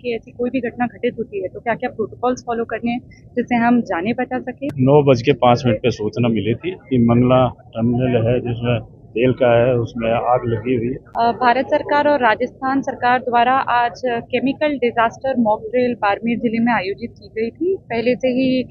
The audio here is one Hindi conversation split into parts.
कि ऐसी कोई भी घटना घटित होती है तो क्या क्या प्रोटोकॉल्स फॉलो करने हैं जिससे हम जाने बचा सके? नौ बज के पाँच मिनट पे सूचना मिली थी कि मंगला टर्मिनल है जिसमें तेल का है उसमें आग लगी हुई है। भारत सरकार और राजस्थान सरकार द्वारा आज chemical disaster mock drill Barmer ज़िले में आयोजित की गई थी। पहले से ही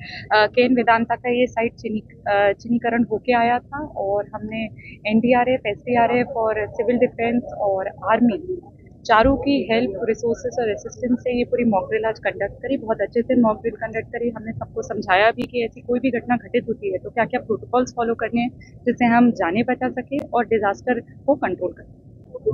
केन वेदांता का ये साइट चिनी चिन्हीकरण होके आया था और हमने एनडीआरएफ एसडीआरएफ और सिविल डिफेंस और आर्मी चारों की हेल्प रिसोर्सेज और असिस्टेंस से ये पूरी मॉकड्रिल आज कंडक्ट करी, बहुत अच्छे से मॉकड्रिल कंडक्ट करी। हमने सबको समझाया भी कि ऐसी कोई भी घटना घटित होती है तो क्या क्या प्रोटोकॉल्स फॉलो करने हैं, जिससे हम जाने बचा सके और डिजास्टर को कंट्रोल करें।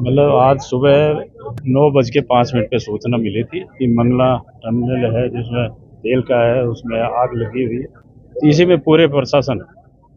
मतलब आज सुबह नौ बज के पाँच मिनट पे सूचना मिली थी कि मंगला टर्मिनल है, जिसमें तेल का है, उसमें आग लगी हुई है। इसी में पूरे प्रशासन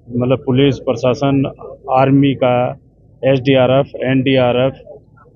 मतलब पुलिस प्रशासन आर्मी का एस डी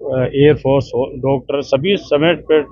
एयरफोर्स डॉक्टर सभी समेट पे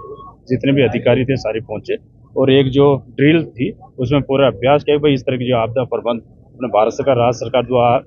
जितने भी अधिकारी थे सारे पहुँचे और एक जो ड्रिल थी, उसमें पूरा अभ्यास किया भाई इस तरह की जो आपदा प्रबंध, अपने भारत सरकार, राज्य सरकार द्वारा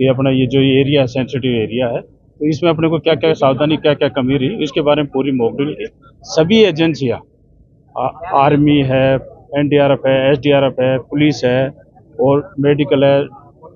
ये अपना ये जो एरिया सेंसिटिव एरिया है तो इसमें अपने को क्या क्या सावधानी क्या क्या कमी रही, इसके बारे में पूरी मॉकड्रिल की। सभी एजेंसियाँ आर्मी है एनडीआरएफ है एसडीआरएफ है पुलिस है और मेडिकल है,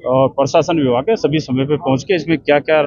और प्रशासन विभाग है, सभी समय पर पहुँच के इसमें क्या क्या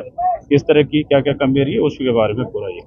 किस तरह की क्या क्या कमी रही है उसके बारे में पूरा ये।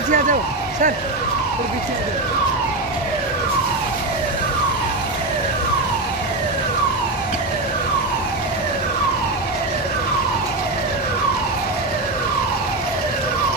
पीछे आ जाओ। सर और पीछे आ जाओ।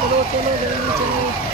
चलो चलो जल्दी चलो।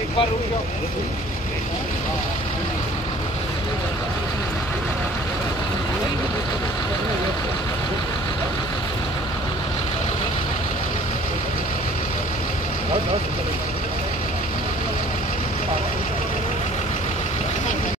एक बार रुक जाओ Thank you.